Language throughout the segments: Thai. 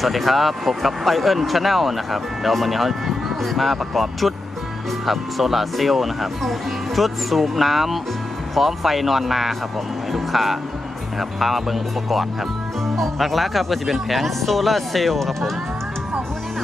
สวัสดีครับพบกับไอเอิลชาแนลนะครับ เดี๋ยววันนี้เขามาประกอบชุดครับโซลาร์เซลล์นะครับ ชุดสูบน้ำพร้อมไฟนอนนาครับผมให้ลูกค้านะครับพามาเบิ่งอุปกรณ์ครับหลักๆครับก็จะเป็นแผงโซลาร์เซลล์ครับผม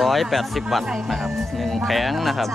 180 วัตต์นะครับหนึ่งแผงนะครับ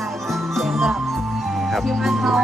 นี่ครับ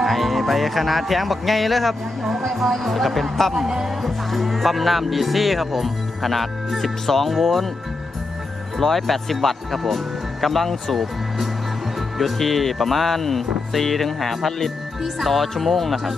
ให้ไปขนาดแผงบักใหญ่เลยครับแล้วก็เป็นปั๊มปั๊มน้ำดีซีครับผมขนาด 12 โวลต์ 180 วัตต์ครับผมกำลังสูบอยู่ที่ประมาณ4-5,000ลิตรต่อชั่วโมงนะครับ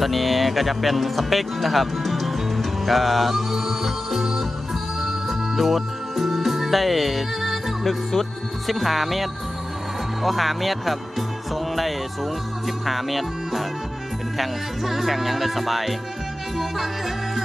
ตอนนี้ก็จะเป็นสเปคนะครับก็ดูดได้ลึกสุด 15 เมตรก็5เมตรครับ ทรงได้สูง 15 เมตรนะครับเป็นแทงสูงแทงยังได้สบาย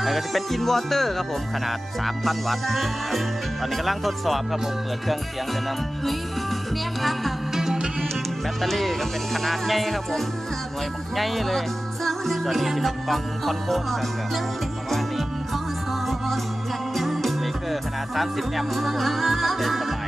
แล้วก็จะเป็นอินวอเตอร์ครับผมขนาด 3,000 วัตต์ครับตอนนี้กำลังทดสอบครับผมเปิดเครื่องเสียงจะนำแบตเตอรี่ก็เป็นขนาดใหญ่ครับผมหน่วยบักใหญ่เลยตอนนี้จะเป็นกล่องคอนโทรลกันครับประมาณนี้เบรกเกอร์ขนาด 30 แอมป์ครับผมทำได้สบาย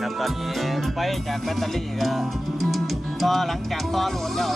ครับตอนนี้ไฟจากแบตเตอรี่ก็ก็หลังจากต่อโหลดแล้ว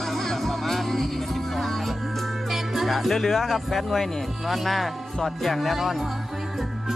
ก็เหลือๆครับแบตหน่วยนี่นอนหน้าสอดแจงแน่นอน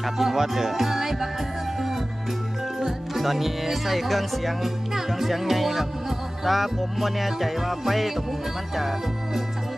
ครับอินวอเตอร์ตอนนี้ใส่เครื่องเสียงเครื่องเสียงใหญ่ครับถ้าผมบ่แน่ใจว่าไฟตรงนี้มันจะ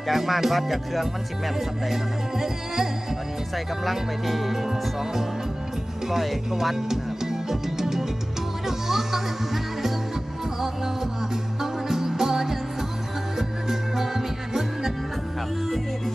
จากม่านวัดจากเครื่องมันสิแม่นสักใดนะครับ ตอนนี้ใส่กำลังไปที่200กว่าวัตต์นะครับ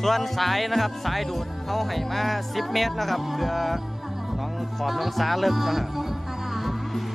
ส่วนสายนะครับสายดูดเขาให้มา 10 เมตรนะครับเพื่อน้องขอบน้องสาเลิกนะครับ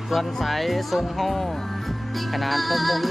ส่วนสายทรงเขาขนาดต้นตรง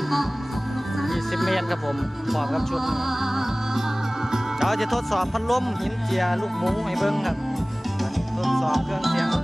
20 เมตรครับผมพร้อมกับชุดนี้เราจะทดสอบพัดลมหินเจียลูกหมูให้เบิ้งครับทดสอบเครื่องเสียงก่อ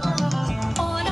น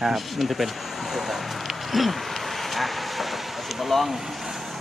ครับมันจะเป็นอะเราสิมาลอง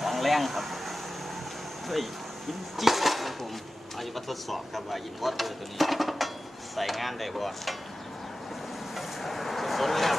ลองแรงครับ เฮ้ยยินจี้ครับผมเอาจะมาทดสอบครับว่ายินวอเตอร์ตัวนี้ ใส่งานได้บ่สดๆเลยครับ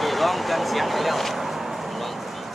กี่ลองเครื่องเสียงไปแล้วผมลองตัวนี้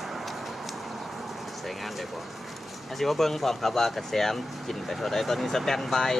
ใส่งานได้บ่อาสิว่าเบิ่งพร้อมครับว่ากระแสมกินไปเท่าใดตอนนี้สแตนบาย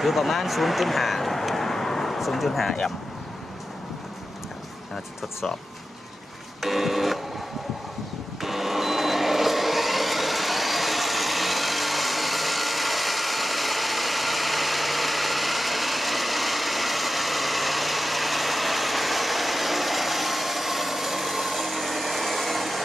อยู่ประมาณ0.5 0.5แอมป์เราจะทดสอบ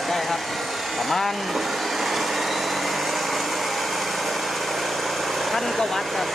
ได้ครับ ประมาณพันกว่าวัตต์ครับ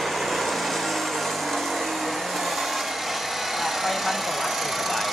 ไปพันกว่าวัตต์สบาย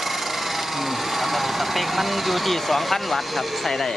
แล้วก็สเปคมันอยู่ที่2,000วัตต์ครับใช้ได้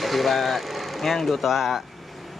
ก็คือว่าแง่งดูตัว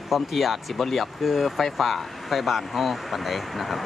ความที่อาจสิบเรียบคือไฟฟ้าไฟบ้านห้องปันใดนะครับ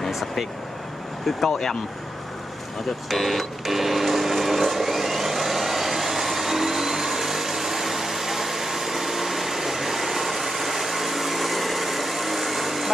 ในสเปคคือ9แอมป์เราจะ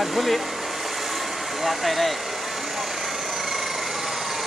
บัตรผู้ลิว่าใช้ได้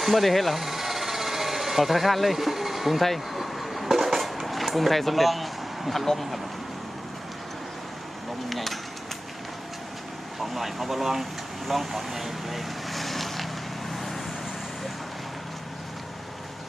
เมื่อได้เห็นเหรอขอธนาคารเลยกรุงไทยกรุงไทยสมเด็จลองพัดลมครับลมใหญ่ของหน่อยเขาบลองลองของใหญ่เลย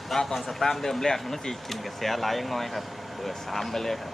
ตาตอนสตาร์ทเริ่มแรกมันสีกินกับเสียหลายอยังน้อยครับเปิดสามไปเลยครับ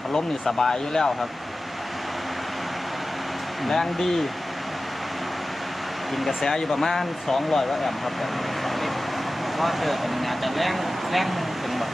พัดลมนี่สบายอยู่แล้วครับ แรงดี กินกระแสอยู่ประมาณ200ว่าแอมป์ครับแบบนี้ก็เจอเป็นอาจจะแรงแรงถึงแบบ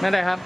ไม่ได้ครับ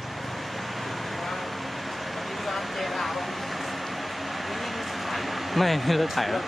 ไม่เลิกถ่ายแล้ว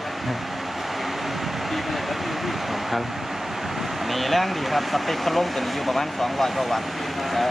ครับอันนี้แรงดีครับสเปคพัดลมตัวนี้อยู่ประมาณ200กว่าวัตต์แต่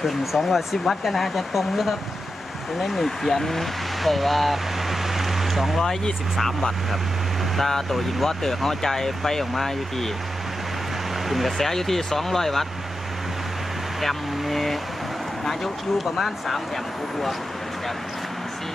ขึ้น210วัตต์ก็น่าจะตรงอยู่ครับตรงนี้มีเขียนไว้ว่า 223 วัตต์ครับตาตัวอินวอเตอร์เขาใจไฟออกมาอยู่ที่ขึ้กระแสอยู่ที่ 200 วัตต์แอมนี่นาจะอยู่ประมาณ 3 แอมป์บวแบบสี่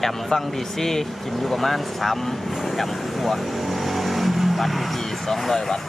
แอมฟังดีซี่กินอยู่ประมาณ 3 แอมป์บววัตต์ที่200 วัตต์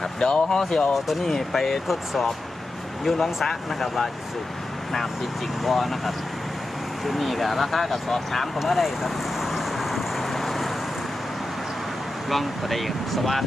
ครับเดี๋ยวเขาเะเอาตัวนี้ไปทดสอบ ยู่หน้องสะนะครับว่าสิสูบน้ำจริงๆบ่นะครับตัวนี้ก็ราคาก็สอบถามเข้ามาได้ครับลองก็ได้สว่าน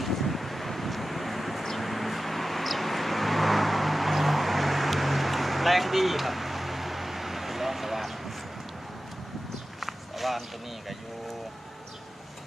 แรงดีครับลองสว่านสว่านตัวนี้ก็อยู่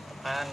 ประมาณ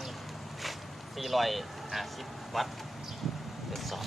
450 วัตต์เป็นสอง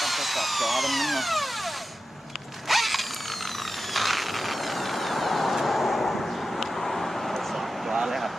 ต้องทดสอบจอตรงนี้เนาะ สองตัวเลยครับ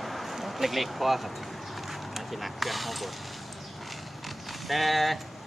เล็กๆพอครับน่าจะหนักเครื่องข้างบนแต่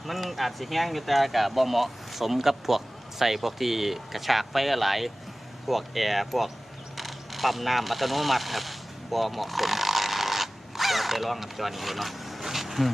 มันอาจสิแห้งอยู่แต่กับบ่เหมาะสมกับพวกใส่พวกที่กระชากไฟหลายพวกแอร์พวกปั๊มน้ำอัตโนมัติครับบ่เหมาะสมเดี๋ยวไปลองกับจอนี้เลยเนาะอืม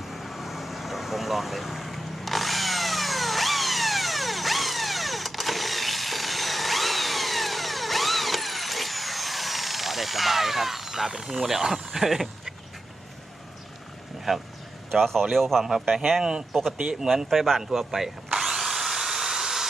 เดี๋ยวคงลองเลยต่อได้ สบายครับ ตาเป็นหูแล้วนี่ครับ จอเขาเรียวความครับแต่แห้งปกติเหมือนไฟบ้านทั่วไปครับ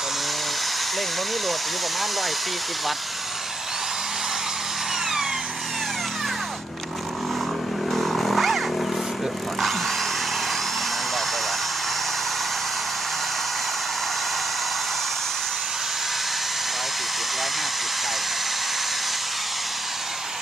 ตัวนี้เร่งมันมีโหลดอยู่ประมาณร้อยสี่สิบวัตต์เออประมาณ100กว่าวัตต์ร้อยสี่สิบร้อยห้าสิบได้ครับ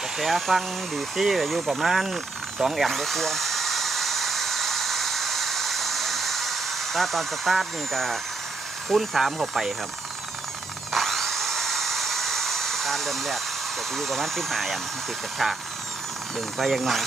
กระแสฟังดีซี่ก็อยู่ประมาณ2แอมป์กว่าๆถ้าตอนสตาร์ทนี่ก็คูณสามเข้าไปครับสตาร์ทเริ่มแรกจะอยู่ประมาณสิบห้าอย่างติดกระชากดึงไปยังหน่อย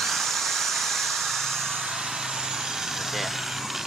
โอเค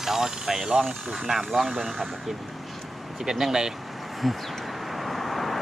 เดี๋ยวเราจะไปล่องสูบน้ำล่องเบิ้งครับเมื่อกี้จะเป็นยังไง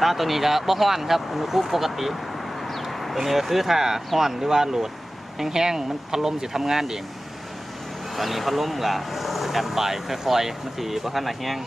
ตาตัวนี้ก็บ่ฮ้อนครับอุณหภูมิปกติ ตัวนี้ก็คือถ้าฮ้อนหรือว่าโหลดแห้งๆ มันพัดลมจะทำงานเอง ตอนนี้พัดลมก็สแตนบายค่อยๆ มันสีเพราะท่านละแห้ง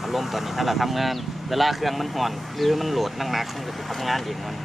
พัดลมตอนนี้ถ้าเราทำงาน เวลาเครื่องมันห่อน หรือมันโหลดหนักๆมันก็จะทำงานเองมัน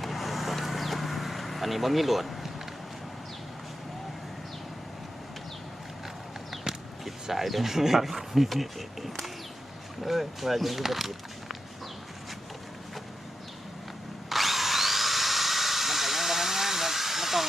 ตอนนี้บ่มีโหลดผิดสายเด้อเอ้ยว่าจังคือบ่ผิดมันก็ยังบ่ทำงานครับมัน ต้อง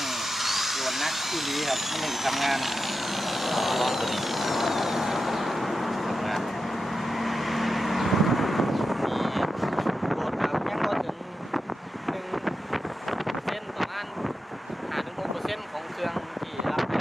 โยนนักที่ดีครับมันถึงทำงานลองตัวนี้ทำงานมีโหลดครับยังบ่ถึงหนึ่งเส้นประมาณห้าถึงหกเปอร์เซ็นต์ของเครื่องที่รับได้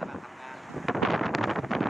ขณะทำงาน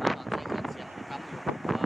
เราต้องใช้เครื่องเสียงทำอยู่ว่า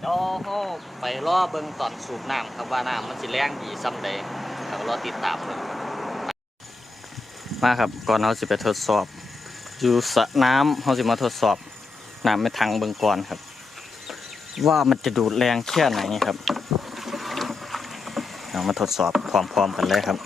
เดี๋ยวเราไปรอ เบิ่งตอนสูบน้ำครับว่าน้ำมันสิแรงดีซ้ำใดเรารอติดตามเลยมาครับก่อนเราสิไปทดสอบ อยู่สระน้ำเราสิมาทดสอบน้ำไม่ทังเบิ่งก่อนครับ ว่ามันจะดูดแรงแค่ไหนครับเรามาทดสอบพร้อมๆกันเลยครับ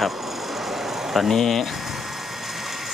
ครับ ตอนนี้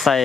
ใส่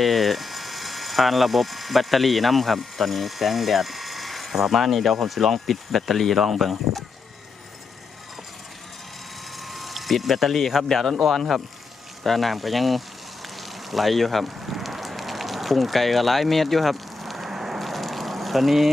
ผ่านระบบแบตเตอรี่น้ำครับ ตอนนี้แสงแดดประมาณนี้เดี๋ยวผมสิลองปิดแบตเตอรี่ลองเบิงปิดแบตเตอรี่ครับแดดอ่อนๆครับแต่น้ำก็ยังไหลอยู่ครับพุ่งไกลก็หลายเมตรอยู่ครับ ตอนนี้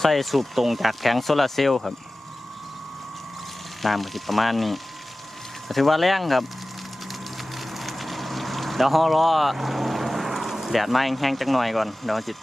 ใส่สูบตรงจากแผงโซลาร์เซลล์ครับน้ำก็สิประมาณนี้ถือว่าแรงครับเดี๋ยวห่อรอ แดดมาแห้งๆจักหน่อยก่อนเดี๋ยวจิต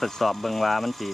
ทดสอบเบิงว่ามันสิ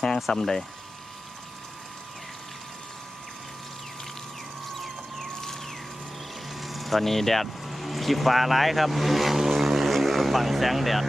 แห้งซ้ำใดตอนนี้แดดขีฟ้าร้ายครับฟังแสงแดด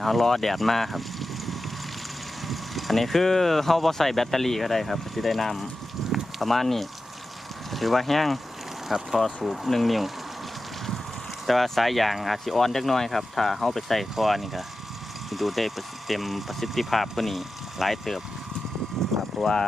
เอารอแดดมากครับ อันนี้คือเขาบ่ใส่แบตเตอรี่ก็ได้ครับที่ได้น้ำประมาณนี้ ถือว่าแห้งครับพอสูบหนึ่งนิ้ว แต่ว่าสายยางอาจจะอ่อนเล็กน้อยครับ ถ้าเขาไปใส่คอนี่ก็ดูได้เต็มประสิทธิภาพกว่านี้หลายเติบครับเพราะว่า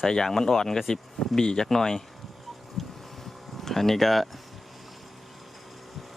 สายยางมันอ่อนก็สิบีจักหน่อย อันนี้ก็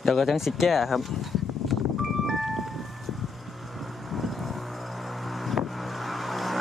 เดี๋ยวก็ทั้งสิแก้ครับ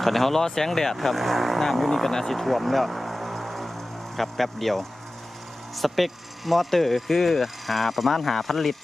ตอนนี้เขารอแสงแดดครับน้ำอยู่นี่ก็น่าสิท่วมแล้ว ครับแป๊บเดียว สเปคมอเตอร์คือหาประมาณหาพันลิตร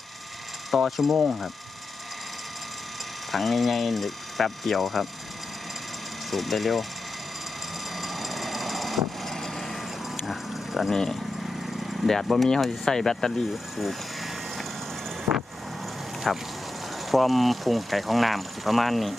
ต่อชั่วโมงครับ ถังง่ายๆหรือแป๊บเดียวครับ สูบได้เร็วอตอนนี้แดดบ่มีเขาใส่แบตเตอรี่สูบครับความพุงไก่ของน้ำประมาณนี้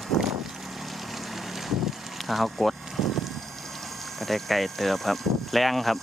ถ้าเขากด ได้ไก่เติบครับ แรงครับ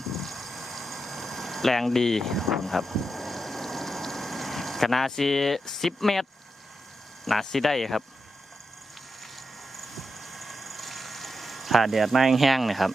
แรงดีครับขนาดสีสิบเมตรหนาสิได้ครับถ้าแดดไม่แห้งๆเนะครับ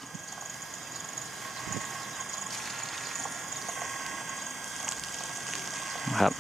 ครับ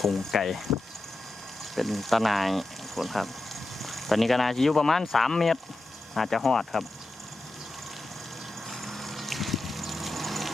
ถุงไก่ เป็นตะนายผลครับ ตอนนี้ก็นาจะอยู่ประมาณสามเมตรน่าจะหอดครับ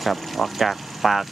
ครับ ออกจากปาก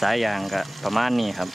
สายยางก็ประมาณนี้ครับ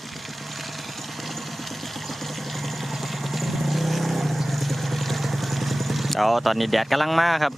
เอาตอนนี้แดดกำลังมาครับ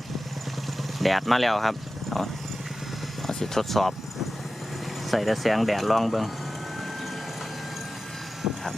แดดมาแล้วครับ เอาเอาสิทดสอบ ใส่ต่แสงแดดลองเบิงครับ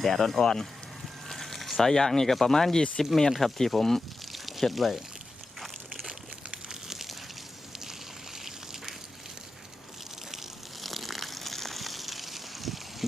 แดดอ่อนๆ สายยางนี่ก็ประมาณ 20 เมตรครับที่ผมเขียดไว้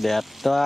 แดดตัว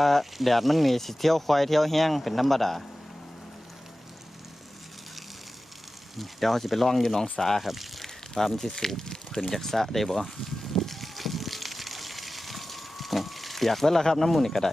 แดดมันมีสิเที่ยวควายเที่ยวแห้งเป็นธรรมดาเดี๋ยวเราสิไปล่องอยู่หนองสาครับว่ามันสิสูบขึ้นจากสะได้บ่เปียกไว้แล้วครับน้ำมูลนี่ก็ได้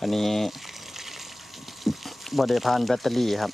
อันนี้บไดพานแบตเตอรี่ครับ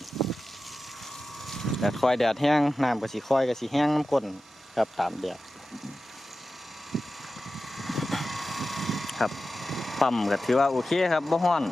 แดดคอยแดดแห้งน้ำก็สีคอยก็สีแห้งน้ำก้นครับตามแดด ครับปั๊มก็ถือว่าโอเคครับบ่ฮ้อน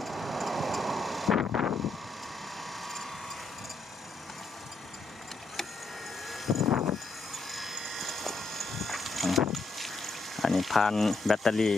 อันนี้พันแบตเตอรี่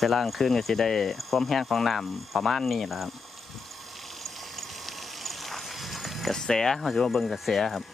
เวลากลางคืนก็จะได้ความแห้งของน้ำประมาณนี้แหละครับ กระแสเขาจะมาเบิ่งกระแสครับ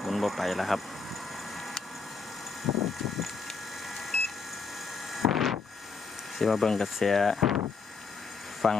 หมุนบ่ไปแล้วครับ สิมา เบิ่งกระแสฟัง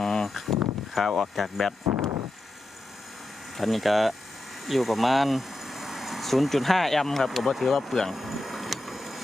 ข่าวออกจากแบตตอนนี้ก็อยู่ประมาณ 0.5 แอมป์ครับก็บ่ถือว่าเปลือง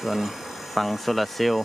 ส่วนฟังโซลาร์เซลล์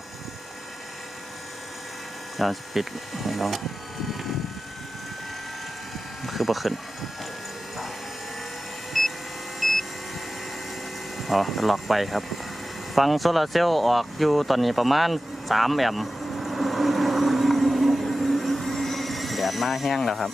เราจะปิดให้เราคือบ่ขึ้นอ๋อล็อกไปครับ ฟังโซลาร์เซลล์ออกอยู่ตอนนี้ประมาณ 3 แอมป์ แดมาแห้งแล้วครับ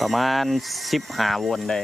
ประมาณสิบหาวนได้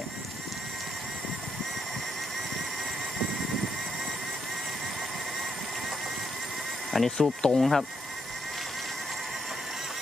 อันนี้สูบตรงครับ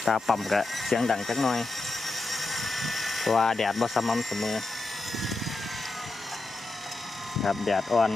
ตาปั่มกะเสียงดังจักหน่อยว่าแดดบ่สม่ำเสมอ ครับแดดอ่อน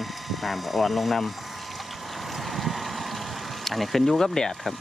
น้ำก็อ่อนลงน้ำ นนี้ขึ้นอยู่กับแดดครับ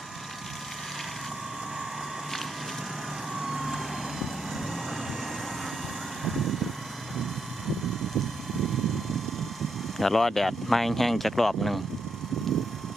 เดี๋ยวรอแดดไม่แห้งจากรอบหนึ่ง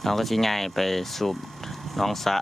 เราก็สิง่ายไปสูบหน้องสะ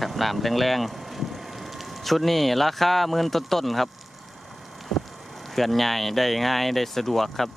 ครับน้ำแรงๆ ชุดนี้ราคาหมื่นต้นๆครับเคลื่อนง่ายได้ง่ายได้สะดวกครับ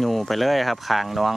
อยู่ไปเลยครับขางน้อง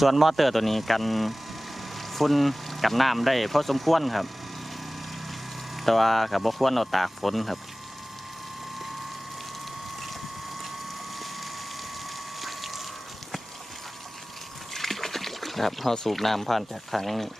ส่วนมอเตอร์ตัวนี้กันฝุ่นกันน้ำได้พอสมควรครับ แต่ว่ากับบ่ควรเอาตากฝนครับ ครับเขาสูบน้ำผ่านจากถังนี่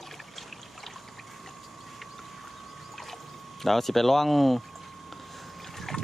เดี๋ยวสิไปล่อง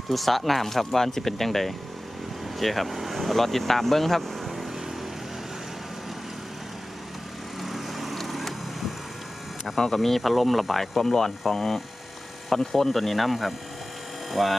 ดูสะน้ำครับว่ามันสิเป็นจังใด อเคครับเรอติดตามเบิ้งครับครับเขาก็มีพัดลมระบายความร้อนของคอนโทรลตัวนี้น้ำครับ ว่า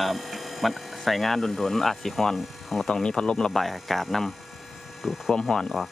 มันใส่งานด่วนๆมันอาจสิฮ้อนเขาต้องมีพัดลมระบายอากาศน้ำดูดความร้อนออก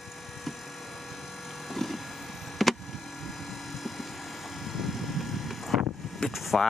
ปิดฝา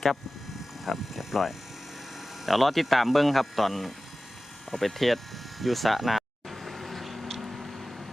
แก๊บครับเรียบร้อย เดี๋ยวรอติดตามเบิ้งครับตอน เอาไปเทศอยูสระน้ำ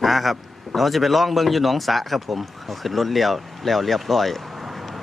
อ่าครับเราจะไปล่องเบิ้งอยู่หนองสะครับผมเอาขึ้นรถเลี้ยวแล้วเรียบร้อย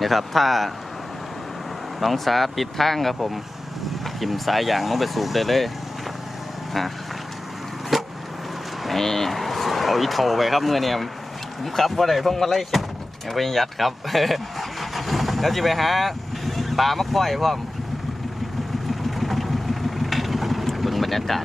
นะครับ ถ้าหนองสะปิดทางครับผมหิมสายยางลงไปสูบได้เลยอ่านี่เอาอีโทไปครับเมื่อเนี่ยผมขับว่าไหนพวกมาไล่เข็มยังไปยัดครับ แล้วจะไปหาปลามาปล่อยพร้อมเบรรยากาศ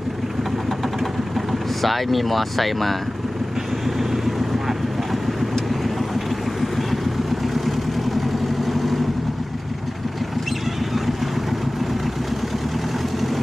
ซ้ายมีมอไซค์มา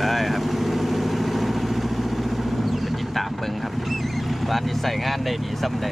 ได้ครับเป็นติดตามเบิงครับบ้านที่ใส่งานได้ดีซ้ำใด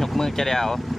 ยกมือจะเดียวยกผักเลย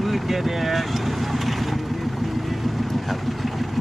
มืดแกแดงครับ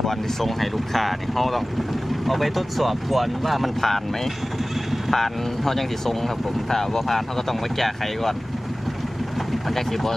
ก่อนที่ส่งให้ลูกค้าเนี่ยเขาต้องเอาไปทดสอบก่อนว่ามันผ่านไหมผ่านเขาจังสิส่งครับผมถ้าว่าผ่านเขาก็ต้องมาแก้ไขก่อน มันจังสิบ่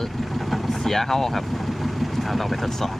เสียเขาครับเราต้องไปทดสอบ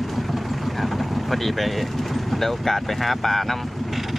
ครับพอดีไปได้โอกาสไปหาปลาน้ำ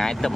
ง่ายตึม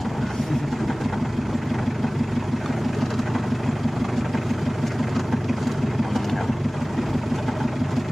ครับ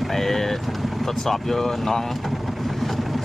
ไปทดสอบอยู่น้อง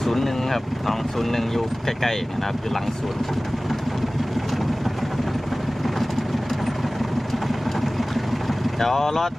ศูนย์หนึ่งครับน้องศูนย์หนึ่งอยู่ใกล้ๆนะครับ อยู่หลังศูนย์เดี๋ยวรอด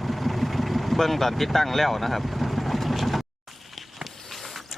เบื้องตอนที่ตั้งแล้วนะครับ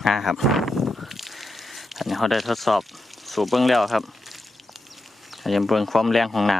อ่าครับ อันนี้เขาได้ทดสอบ สูบเบื้องแล้วครับอันนี้เบื้องความแรงของน้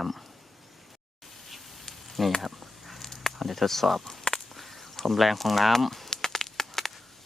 ำนี่ครับเขาได้ทดสอบความแรงของน้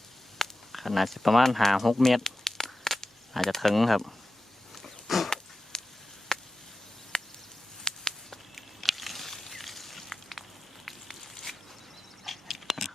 ำขนาดสิประมาณหาหกเมตร อาจจะถึงครับ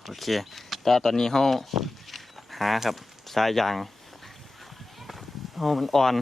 โอเคแต่ตอนนี้เขาหาครับสายยางโอ้มันอ่อน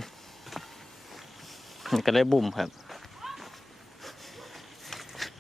มันก็เลยบุ่มครับ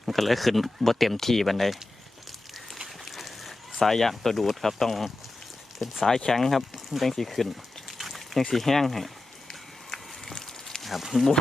มันก็เลยขึ้นบ่เต็มที่บันไดสายยางตัวดูดครับ ต้องเป็นสายแข็งครับจังสีขึ้นจังสีแห้งให้ครับบุ่ม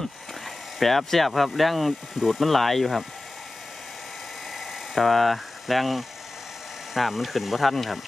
แปรบเสียบครับแรงดูดมันหลายอยู่ครับ แต่ว่าแรงน้ำมันขึ้นบ่ทันครับ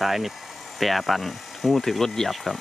สายนี่แปรปันงูถึงรถเหยียบครับ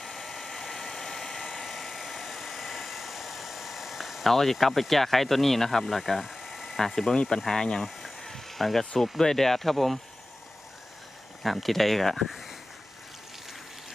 เราก็จะกลับไปแก้ไขตัวนี้นะครับ แล้วก็อาจจะไม่มีปัญหาอย่างมันก็สูบด้วยแดดครับผมน้ำที่ใดก็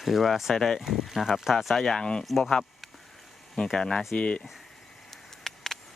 คือว่าใส่ได้นะครับ ถ้าสายยางบ่พับนี่ก็นาซี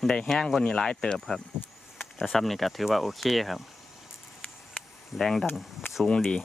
ได้แห้งกว่านี้หลายเติบครับ แต่ซ้ำนี่ก็ถือว่าโอเคครับ แรงดันสูงดี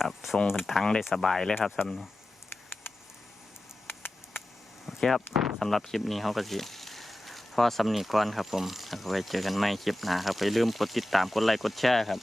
ครับทรงขึ้นทั้งได้สบายเลยครับซ้ำนี้โอเคครับสำหรับคลิปนี้เขาก็สิ พอสำนีก่อนครับผมไว้เจอกันใหม่คลิปหน้าครับอย่าลืมกดติดตามกดไลค์กดแชร์ครับ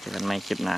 เจอกันใหม่คลิปหน้า